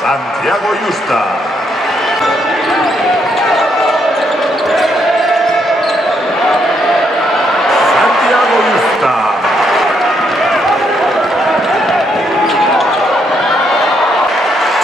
Santiago Justa.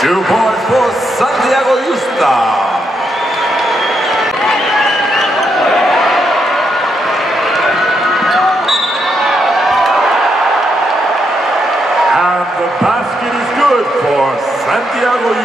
Two points for Santiago Justa. And the basket is good for Santiago.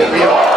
Rubio.